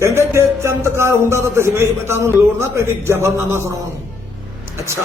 ਕਹਿੰਦੇ ਜੇ ਚਮਤਕਾਰ ਹੁੰਦਾ ਤਾਂ ਦਸ਼ਮੇਸ਼ ਪਿਤਾ ਨੂੰ ਲੋੜ ਨਾ ਪੈਂਦੀ ਜ਼ਫਰਨਾਮਾ ਸੁਣਾਉਣ ਨੂੰ। ਅੱਛਾ।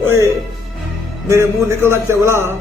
ਓਏ, ਮੇਰੇ ਮੂੰਹ ਨਿਕਲਦਾ ਚਵਲਾ।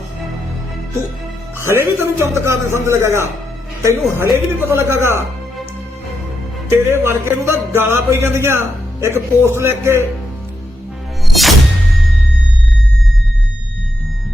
ਤੂੰ ਹਲੇ ਵੀ ਤੈਨੂੰ ਚਮਤਕਾਰ ਨਹੀਂ ਸਮਝ ਲੱਗਾਗਾ। ਤੈਨੂੰ ਹਲੇ ਵੀ ਨਹੀਂ ਪਤਾ ਲੱਗਾਗਾ। ਤੇਰੇ ਵਰਗੇ ਨੂੰ ਤਾਂ ਗਾਲਾਂ ਪਈ ਜਾਂਦੀਆਂ। ਇੱਕ ਪੋਸਟ ਲੈ ਕੇ।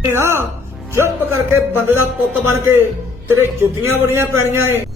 ਇਹ ਨਾ ਚੁੱਪ ਕਰਕੇ ਬੰਦੇ ਦਾ ਪੁੱਤ ਬਣ ਕੇ ਤੇਰੇ ਜੁੱਤੀਆਂ ਬੜੀਆਂ ਪੈਣੀਆਂ ਏ।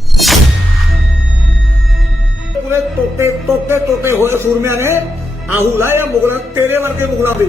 ਪੂਰੇ ਤੋਤੇ ਤੋਤੇ ਟੋਟੇ ਹੋਏ ਸੂਰਮਿਆਂ ਨੇ। ਆਹੂ ਲਾਇਆ ਮੁਗਲਾਂ, ਤੇਰੇ ਵਰਗੇ ਮੁਗਲਾਂ ਦੇ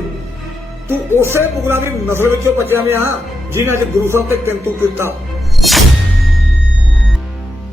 ਤੂੰ ਉਸੇ ਮੁਗਲਾਂ ਦੀ ਨਸਲ ਵਿੱਚੋਂ ਬਚਿਆ ਹੋਇਆ ਜਿਨ੍ਹਾਂ ਚ ਗੁਰੂ ਸਾਹਿਬ ਤੇ ਕਿੰਤੂ ਕੀਤਾ।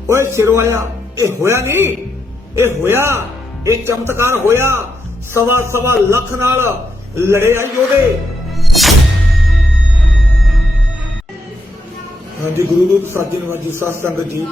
ਓਏ ਸਿਰਵਾਇਆ, ਇਹ ਹੋਇਆ ਨਹੀਂ। ਇਹ ਹੋਇਆ, ਇਹ ਚਮਤਕਾਰ ਹੋਇਆ। ਸਵਾ ਸਵਾ ਲੱਖ ਨਾਲ ਲੜੇ ਆ ਯੋਧੇ ਹਾਂਜੀ, ਗੁਰੂ ਰੂਪ ਸਾਜਣ ਵਾਜੀ ਸਾਧ ਸੰਗਤ ਜੀ।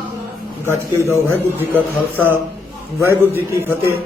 ਗੱਜ ਕੇ ਜਾਓ, ਵਾਹਿਗੁਰੂ ਜੀ ਕਾ ਖਾਲਸਾ। ਵਾਹਿਗੁਰੂ ਜੀ ਕੀ ਫਤਿਹ।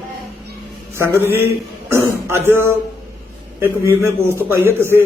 ਸੰਗਤ ਜੀ, ਅੱਜ ਇੱਕ ਵੀਰ ਨੇ ਪੋਸਟ ਪਾਈ ਹੈ ਕਿਸੇ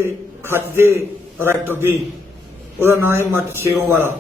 ਖੱਚ ਦੇ ਰਾਈਟਰ ਦੀ। ਉਹਦਾ ਨਾਮ ਹੈ ਮੱਟ ਸ਼ੇਰੋਂ ਵਾਲਾ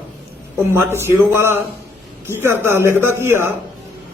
ਉਹ ਮੱਟ ਸ਼ੇਰੋਂ ਵਾਲਾ ਕੀ ਕਰਦਾ, ਲਿਖਦਾ ਕੀ ਆ?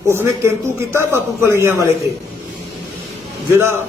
ਉਸਨੇ ਕਿੰਤੂ ਕੀਤਾ ਬਾਪੂ ਕਲਈਆਂ ਵਾਲੇ ਤੇ। ਜਿਹੜਾ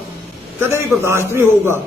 ਕਦੇ ਵੀ ਬਰਦਾਸ਼ਤ ਨਹੀਂ ਹੋਊਗਾ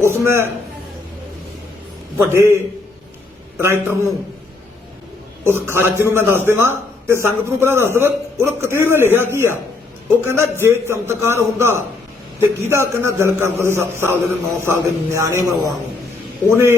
ਉਸ ਮੈਂ ਵੱਡੇ ਰਾਈਟਰ ਨੂੰ, ਉਸ ਖੱਜ ਨੂੰ ਮੈਂ ਦੱਸ ਦੇਵਾਂ ਤੇ ਸੰਗਤ ਨੂੰ ਪਹਿਲਾਂ ਦੱਸ ਦੇਵਾਂ ਉਹ ਕਤੀਰ ਨੇ ਲਿਖਿਆ ਕੀ ਆ? ਉਹ ਕਹਿੰਦਾ, ਜੇ ਚਮਤਕਾਰ ਹੁੰਦਾ ਤੇ ਕਿਹਦਾ ਕਹਿੰਦਾ ਦਿਲ ਕਰਦਾ 7 ਸਾਲ ਦੇ 9 ਸਾਲ ਦੇ ਨਿਆਣੇ ਮਰਵਾਉਣ? ਉਹਨੇ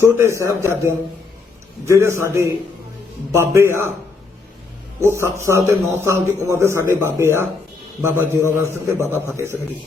ਛੋਟੇ ਸਾਹਿਬਜ਼ਾਦਿਆਂ ਜਿਹੜੇ ਸਾਡੇ ਬਾਬੇ ਆ, ਉਹ 7 ਸਾਲ ਤੇ 9 ਸਾਲ ਦੀ ਉਮਰ ਦੇ ਸਾਡੇ ਬਾਬੇ ਆ, ਬਾਬਾ ਜੋਰਾਵਰ ਸਿੰਘ ਤੇ ਬਾਬਾ ਫਤਿਹ ਸਿੰਘ ਜੀ।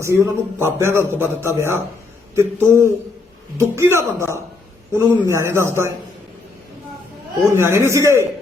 ਅਸੀਂ ਉਹਨਾਂ ਨੂੰ ਬਾਬਿਆਂ ਦਾ ਰਤਬਾ ਦਿੱਤਾ ਵਿਆ ਤੇ ਤੂੰ ਦੁੱਕੀ ਦਾ ਬੰਦਾ, ਉਹਨਾਂ ਨੂੰ ਨਿਆਣੇ ਦੱਸਦਾ ਹੈ। ਉਹ ਨਿਆਣੇ ਨਹੀਂ ਸੀਗੇ।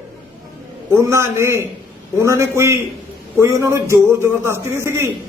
ਉਹਨਾਂ ਨੇ ਉਹਨਾਂ ਨੇ ਕੋਈ ਕੋਈ ਉਹਨਾਂ ਨੂੰ ਜ਼ੋਰ ਜ਼ਬਰਦਸਤੀ ਨਹੀਂ ਸੀਗੀ।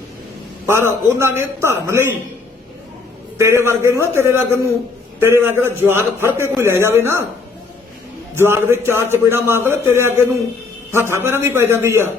ਪਰ ਉਹਨਾਂ ਨੇ ਧਰਮ ਲਈ ਤੇਰੇ ਵਰਗੇ ਨੂੰ ਤੇਰੇ ਵਰਗੇ ਨੂੰ, ਤੇਰੇ ਵਰਗੇ ਦਾ ਜਵਾਕ ਫੜ ਕੇ ਕੋਈ ਲੈ ਜਾਵੇ ਨਾ। ਜਵਾਕ ਦੇ ਚਾਰ ਚਪੇੜਾ ਮਾਰ ਦੇਵੇ, ਤੇਰੇ ਅੱਗੇ ਨੂੰ ਹੱਥਾਂ ਪੈਰਾਂ ਦੀ ਪੈ ਜਾਂਦੀ ਆ।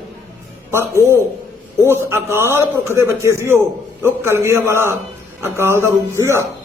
ਪਰ ਉਹ, ਉਸ ਅਕਾਲ ਪੁਰਖ ਦੇ ਬੱਚੇ ਸੀ ਉਹ। ਉਹ ਕਲਗੀਆਂ ਵਾਲਾ ਅਕਾਲ ਦਾ ਰੂਪ ਸੀਗਾ।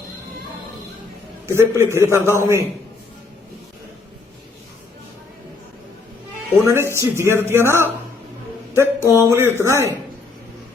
ਕਿਸੇ ਭੁਲੇਖੇ 'ਚ ਫਿਰਦਾ ਹੋਵੇ। ਉਹਨਾਂ ਨੇ ਸ਼ਹੀਦੀਆਂ ਦਿੱਤੀਆਂ ਨਾ, ਤੇ ਕੌਮ ਲਈ ਦਿੱਤੀਆਂ ਏ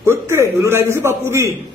ਕੋਈ ਘਰੇਲੂ ਲੜਾਈ ਨਹੀਂ ਸੀ ਬਾਪੂ ਦੀ।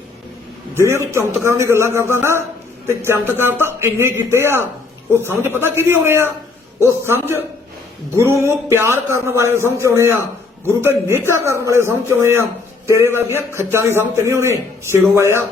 ਜਿਹੜੀਆਂ ਤੂੰ ਚਮਤਕਾਰਾਂ ਦੀ ਗੱਲਾਂ ਕਰਦਾ ਨਾ, ਤੇ ਚਮਤਕਾਰ ਤਾਂ ਇੰਨੇ ਕੀਤੇ ਆ, ਉਹ ਸਮਝ ਪਤਾ ਕਿਹਦੀ ਆਉਣੇ ਆ? ਉਹ ਸਮਝ ਗੁਰੂ ਨੂੰ ਪਿਆਰ ਕਰਨ ਵਾਲੇ ਨੂੰ ਸਮਝ ਆਉਣੇ ਆ। ਗੁਰੂ ਤੇ ਨੇਚਾ ਕਰਨ ਵਾਲੇ ਸਮਝ ਆਉਣੇ ਆ। ਤੇਰੇ ਵਰਗੀਆਂ ਖੱਚਾਂ ਦੀ ਸਮਝ ਨਹੀਂ ਆਉਣੇ। ਸ਼ੇਰੋਂ ਵਾਇਆ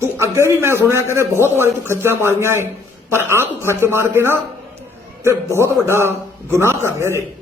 ਤੂੰ ਅੱਗੇ ਵੀ ਮੈਂ ਸੁਣਿਆ ਕਹਿੰਦੇ ਬਹੁਤ ਵਾਰੀ ਤੂੰ ਖੱਚਾਂ ਮਾਰੀਆਂ ਏ ਪਰ ਆ ਤੂੰ ਖੱਚ ਮਾਰ ਕੇ ਨਾ, ਤੇ ਬਹੁਤ ਵੱਡਾ ਗੁਨਾਹ ਕਰ ਲਿਆ ਜੇ।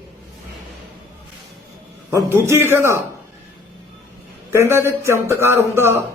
ਹੁਣ ਦੂਜੀ ਕਹਿੰਦਾ ਕਹਿੰਦਾ ਜੇ ਚਮਤਕਾਰ ਹੁੰਦਾ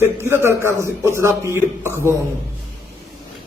ਤੇ ਕਿਹਦਾ ਦਿਲ ਕਰਦਾ ਸੀ? ਉਸ ਦਾ ਪੀਰ ਅਖਵਾਉਣ ਨੂੰ।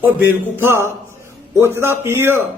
ਉਹ ਬੇਵਕੂਫਾ, ਉਸ ਦਾ ਪੀਰ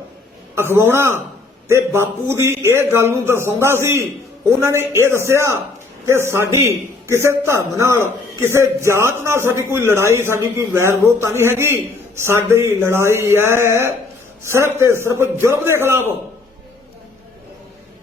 ਅਖਵਾਉਣਾ ਤੇ ਬਾਪੂ ਦੀ ਇਹ ਗੱਲ ਨੂੰ ਦਰਸਾਉਂਦਾ ਸੀ। ਉਹਨਾਂ ਨੇ ਇਹ ਦੱਸਿਆ ਕਿ ਸਾਡੀ ਕਿਸੇ ਧਰਮ ਨਾਲ, ਕਿਸੇ ਜਾਤ ਨਾਲ ਸਾਡੀ ਕੋਈ ਲੜਾਈ, ਸਾਡੀ ਕੋਈ ਵੈਰ ਵਿਰੋਧਤਾ ਨਹੀਂ ਹੈਗੀ। ਸਾਡੀ ਲੜਾਈ ਹੈ ਸਿਰਫ ਤੇ ਸਿਰਫ ਜੁਰਮ ਦੇ ਖਿਲਾਫ।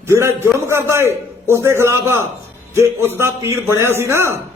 ਜਿਹੜਾ ਜ਼ੁਲਮ ਕਰਦਾ ਏ ਉਸ ਦੇ ਖਿਲਾਫ ਆ। ਜੇ ਉਸ ਦਾ ਪੀਰ ਬਣਿਆ ਸੀ ਨਾ,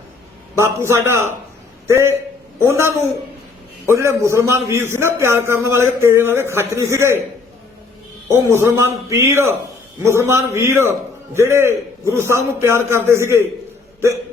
ਬਾਪੂ ਸਾਡਾ, ਤੇ ਉਹਨਾਂ ਨੂੰ, ਉਹ ਜਿਹੜੇ ਮੁਸਲਮਾਨ ਵੀਰ ਸੀ ਨਾ, ਪਿਆਰ ਕਰਨ ਵਾਲੇ, ਤੇਰੇ ਵਾਲੇ ਖੱਚ ਨਹੀਂ ਸੀਗੇ। ਉਹ ਮੁਸਲਮਾਨ ਪੀਰ, ਮੁਸਲਮਾਨ ਵੀਰ, ਜਿਹੜੇ ਗੁਰੂ ਸਾਹਿਬ ਨੂੰ ਪਿਆਰ ਕਰਦੇ ਸੀਗੇ, ਤੇ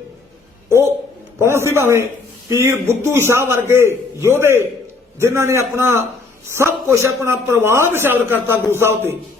ਉਹ ਕੌਣ ਸੀ ਭਾਵੇਂ? ਪੀਰ ਬੁੱਧੂ ਸ਼ਾਹ ਵਰਗੇ ਯੋਧੇ, ਜਿਨ੍ਹਾਂ ਨੇ ਆਪਣਾ ਸਭ ਕੁਝ ਆਪਣਾ ਪ੍ਰਵਾਨ ਸ਼ਾਮਲ ਕਰਤਾ ਗੁਰੂ ਸਾਹਿਬ ਤੇ।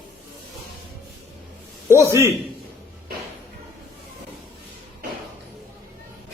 ਉਹ ਸੀ।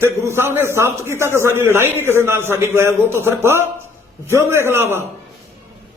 ਤੇ ਗੁਰੂ ਸਾਹਿਬ ਨੇ ਸਾਬਤ ਕੀਤਾ ਕਿ ਸਾਡੀ ਲੜਾਈ ਨਹੀਂ ਕਿਸੇ ਨਾਲ ਸਾਡੀ ਵੈਰ ਉਹ ਤਾਂ ਸਿਰਫ ਜੁਰਮ ਦੇ ਖਿਲਾਫ ਆ।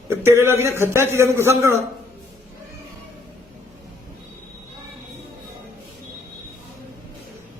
ਤੇ ਤੇਰੇ ਲੱਗੀਆਂ ਖੱਚਾਂ ਚੀਜ਼ਾਂ ਨੂੰ ਕਿ ਸਮਝਣਾ?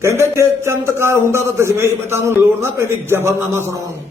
ਕਹਿੰਦੇ ਜੇ ਚਮਤਕਾਰ ਹੁੰਦਾ ਤਾਂ ਦਸ਼ਮੇਸ਼ ਪਿਤਾ ਨੂੰ ਲੋੜ ਨਾ ਪੈਂਦੀ ਜ਼ਫਰਨਾਮਾ ਸੁਣਾਉਣ ਨੂੰ।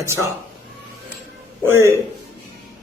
ਅੱਛਾ। ਓਏ,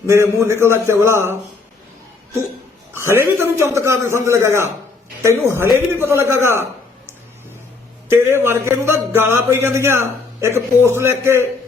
ਮੇਰੇ ਮੂੰਹ ਨਿਕਲਦਾ ਚਵਲਾ। ਹਲੇ ਵੀ ਤੈਨੂੰ ਚਮਤਕਾਰ ਨਹੀਂ ਸਮਝ ਲੱਗਾਗਾ। ਤੈਨੂੰ ਹਲੇ ਵੀ ਨਹੀਂ ਪਤਾ ਲੱਗਾਗਾ। ਤੇਰੇ ਵਰਗੇ ਨੂੰ ਤਾਂ ਗਾਲਾਂ ਪਈ ਜਾਂਦੀਆਂ। ਇੱਕ ਪੋਸਟ ਲੈ ਕੇ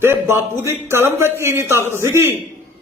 ਤੇ ਬਾਪੂ ਦੀ ਕਲਮ ਵਿੱਚ ਇੰਨੀ ਤਾਕਤ ਸੀਗੀ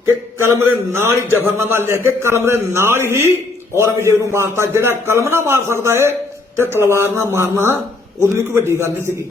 ਕਿ ਕਲਮ ਦੇ ਨਾਲ ਹੀ ਜ਼ਫਰਨਾਮਾ ਲੈ ਕੇ ਕਲਮ ਦੇ ਨਾਲ ਹੀ ਔਰੰਗਜ਼ੇਬ ਨੂੰ ਮਾਰਤਾ। ਜਿਹੜਾ ਕਲਮ ਨਾ ਮਾਰ ਸਕਦਾ ਏ, ਤੇ ਤਲਵਾਰ ਨਾਲ ਮਾਰਨਾ, ਉਹਦੇ ਲਈ ਕੋਈ ਵੱਡੀ ਗੱਲ ਨਹੀਂ ਸੀਗੀ।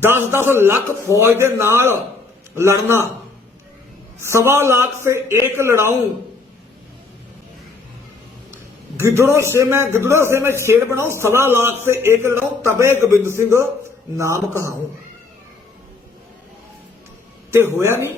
10-10 ਲੱਖ ਫੌਜ ਦੇ ਨਾਲ ਲੜਨਾ सवा लाख से एक लड़ाऊं गिदड़ों से मैं गिदड़ों से मैं शेर बनाऊं सवा लाख से एक लड़ाऊं तबे गोबिंद सिंह नाम कहाऊं ਤੇ ਹੋਇਆ ਨਹੀਂ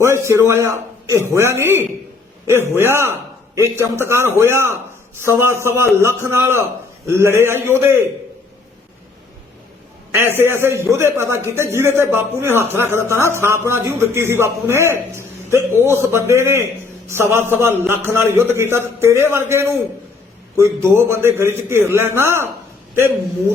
ਓਏ ਸਿਰੋਂ ਆਇਆ ਇਹ ਹੋਇਆ ਨਹੀਂ ਇਹ ਹੋਇਆ ਇਹ ਚਮਤਕਾਰ ਹੋਇਆ ਸਵਾ ਸਵਾ ਲੱਖ ਨਾਲ ਲੜੇ ਆ ਯੋਧੇ ਐਸੇ ਐਸੇ ਯੋਧੇ ਪੈਦਾ ਕੀਤੇ ਜਿਹਦੇ ਤੇ ਬਾਪੂ ਨੇ ਹੱਥ ਰੱਖ ਦਿੱਤਾ ਨਾ, ਥਾਪਣਾ ਜਿਹਨੂੰ ਦਿੱਤੀ ਸੀ ਬਾਪੂ ਨੇ। ਤੇ ਉਸ ਬੰਦੇ ਨੇ ਸਵਾ ਸਵਾ ਲੱਖ ਨਾਲ ਯੁੱਧ ਕੀਤਾ ਤੇ ਤੇਰੇ ਵਰਗੇ ਨੂੰ ਕੋਈ ਦੋ ਬੰਦੇ ਗਲੀ 'ਚ ਘੇਰ ਲੈਣ ਨਾ, ਤੇ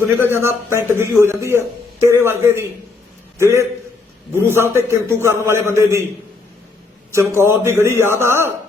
ਨੇ ਤਾਂ ਜਾਂਦਾ ਪੈਂਟ ਗਿੱਲੀ ਹੋ ਜਾਂਦੀ ਆ, ਤੇਰੇ ਵਰਗੇ ਦੀ। ਜਿਹੜੇ ਗੁਰੂ ਸਾਹਿਬ ਤੇ ਕਿੰਤੂ ਕਰਨ ਵਾਲੇ ਬੰਦੇ ਦੀ, ਚਮਕੌਰ ਦੀ ਘੜੀ ਯਾਦ ਆ?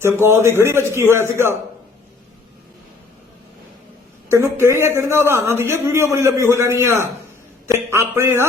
ਚਮਕੌਰ ਦੀ ਘੜੀ ਵਿੱਚ ਕੀ ਹੋਇਆ ਸੀਗਾ? ਤੈਨੂੰ ਕਿਹੜੀਆਂ ਕਿਹੜੀਆਂ ਉਦਾਹਰਨਾਂ ਦੀ ਇਹ ਵੀਡੀਓ ਬੜੀ ਲੰਬੀ ਹੋ ਜਾਣੀ ਆ ਤੇ ਆਪਣੇ ਨਾ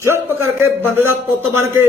ਚੁੱਪ ਕਰਕੇ ਬੰਦੇ ਦਾ ਪੁੱਤ ਬਣ ਕੇ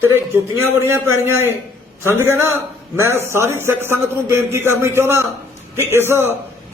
ਤੇਰੇ ਜੁੱਤੀਆਂ ਬੜੀਆਂ ਪੈਣੀਆਂ ਏ। ਸਮਝ ਗਏ ਨਾ? ਮੈਂ ਸਾਰੀ ਸਿੱਖ ਸੰਗਤ ਨੂੰ ਬੇਨਤੀ ਕਰਨੀ ਚਾਹੁੰਦਾ ਕਿ ਇਸ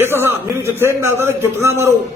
ਇਸ ਹਾਮੀ ਨੂੰ ਜਿੱਥੇ ਮਿਲਦਾ ਤੇ ਜੁੱਤੀਆਂ ਮਾਰੋ।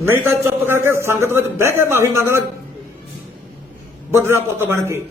ਨਹੀਂ ਤਾਂ ਚੁੱਪ ਕਰਕੇ ਸੰਗਤ ਵਿੱਚ ਬਹਿ ਕੇ ਮਾਫੀ ਮੰਗਣਾ ਲੈ ਬੰਦੇ ਦਾ ਪੁੱਤ ਬਣ ਕੇ।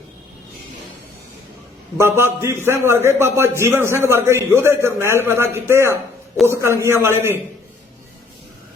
ਬਾਬਾ ਦੀਪ ਸਿੰਘ ਵਰਗੇ, ਬਾਬਾ ਜੀਵਨ ਸਿੰਘ ਵਰਗੇ ਯੋਧੇ ਜਰਨੈਲ ਪੈਦਾ ਕੀਤੇ ਆ, ਉਸ ਕਲਗੀਆਂ ਵਾਲੇ ਨੇ।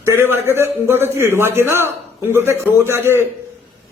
ਤੇਰੇ ਵਰਗੇ ਤੇ ਉਂਗਲ ਤੇ ਝੀੜ ਵਾਜੇ ਨਾ, ਉਂਗਲ ਤੇ ਖਰੋਚ ਆ ਜੇ,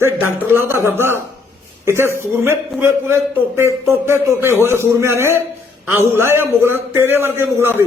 ਤੇ ਡਾਕਟਰ ਲੱਭਦਾ ਫਿਰਦਾ। ਇੱਥੇ ਸੂਰਮੇ ਪੂਰੇ ਪੂਰੇ ਤੋਤੇ ਤੋਤੇ ਤੋਤੇ ਹੋਏ ਸੂਰਮਿਆਂ ਨੇ। ਆਹੂ ਲਾਇਆ ਮੁਗਲਾਂ, ਤੇਰੇ ਵਰਗੇ ਮੁਗਲਾਂ ਦੇ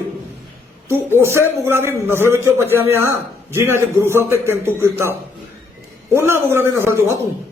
ਤੂੰ ਉਸੇ ਮੁਗਲਾਂ ਦੀ ਨਸਲ ਵਿੱਚੋਂ ਬਚਿਆ ਵਿਆ ਜਿਨ੍ਹਾਂ 'ਚ ਗੁਰੂ ਸਾਹਿਬ ਤੇ ਕਿੰਤੂ ਕੀਤਾ। ਉਹਨਾਂ ਮੁਗਲਾਂ ਦੀ ਨਸਲ ਚੋਂ ਆ ਤੂੰ।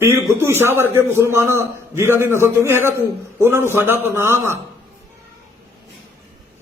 ਪੀਰ ਬੁੱਧੂ ਸ਼ਾਹ ਵਰਗੇ ਮੁਸਲਮਾਨ ਵੀਰਾਂ ਦੀ ਨਸਲ ਤੋਂ ਨਹੀਂ ਹੈਗਾ ਤੂੰ, ਉਹਨਾਂ ਨੂੰ ਸਾਡਾ ਪ੍ਰਣਾਮ ਆ।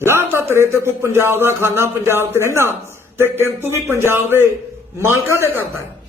ਲਾਂਤਾ ਤੇਰੇ ਤੇ ਤੂੰ ਪੰਜਾਬ ਦਾ ਖਾਨਾ, ਪੰਜਾਬ ਤੇ ਰਹਿਣਾ ਤੇ ਕਿੰਤੂ ਵੀ ਪੰਜਾਬ ਦੇ ਮਾਲਕਾਂ ਦੇ ਕਰਦਾ ਹੈ।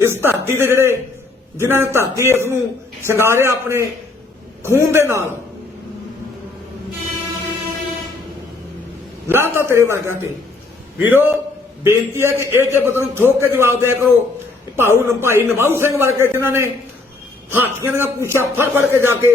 ਇਸ ਧਰਤੀ ਦੇ ਜਿਹੜੇ, ਜਿਨ੍ਹਾਂ ਨੇ ਧਰਤੀ ਇਸ ਨੂੰ ਸ਼ਿੰਗਾਰਿਆ ਆਪਣੇ ਖੂਨ ਦੇ ਨਾਲ। ਲਾਂਤਾ ਤੇਰੇ ਵਰਗਾ ਤੇ। ਵੀਰੋ, ਬੇਨਤੀ ਹੈ ਕਿ ਇਹ ਜੇ ਬਦਨ ਠੋਕ ਕੇ ਜਵਾਬ ਦਿਆ ਕਰੋ ਭਾਊ ਭਾਈ ਨਵਾਊ ਸਿੰਘ ਵਰਗੇ ਜਿਨ੍ਹਾਂ ਨੇ ਹਾਥੀਆਂ ਦੀਆਂ ਪੂਛਾਂ ਫੜ ਫੜ ਕੇ ਜਾ ਕੇ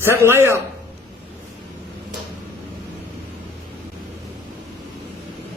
ਸਿਰ ਲਾਇਆ।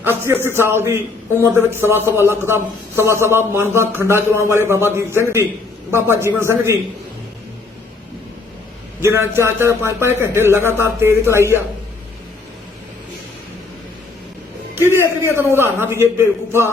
ਅੱਸੀ ਅੱਸੀ ਸਾਲ ਦੀ ਉਮਰ ਦੇ ਵਿੱਚ ਸਵਾ ਸਵਾ ਲੱਖ ਦਾ, ਸਵਾ ਸਵਾ ਮਨ ਦਾ ਖੰਡਾ ਚਲਾਉਣ ਵਾਲੇ ਬਾਬਾ ਦੀਪ ਸਿੰਘ ਜੀ, ਬਾਬਾ ਜੀਵਨ ਸਿੰਘ ਜੀ, ਜਿਨ੍ਹਾਂ ਨੇ ਚਾਰ ਚਾਰ ਪੰਜ ਪੰਜ ਘੰਟੇ ਲਗਾਤਾਰ ਤੇਜ਼ ਚਲਾਈ ਆ। ਕਿਹੜੀਆਂ ਕਿਹੜੀਆਂ ਤੈਨੂੰ ਉਦਾਹਰਨਾਂ ਦੀ ਜੇ ਬੇਵਕੂਫਾ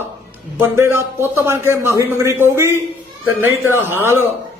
ਬੰਦੇ ਦਾ ਪੁੱਤ ਬਣ ਕੇ ਮਾਫੀ ਮੰਗਣੀ ਪਊਗੀ ਤੇ ਨਹੀਂ ਤੇਰਾ ਹਾਲ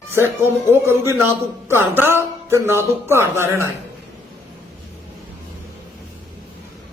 ਸਿੱਖ ਉਹ ਕਰੂਗੀ, ਨਾ ਤੂੰ ਘਰ ਦਾ ਤੇ ਨਾ ਤੂੰ ਘਰ ਦਾ ਰਹਿਣਾ ਹੈ।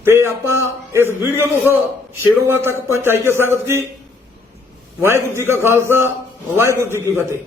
ਤੇ ਆਪਾਂ ਇਸ ਵੀਡੀਓ ਨੂੰ ਸ਼ੇਰੋਵਾ ਤੱਕ ਪਹੁੰਚਾਈਏ ਸੰਗਤ ਜੀ। ਵਾਹਿਗੁਰੂ ਜੀ ਕਾ ਖਾਲਸਾ, ਵਾਹਿਗੁਰੂ ਜੀ ਕੀ ਫਤਿਹ।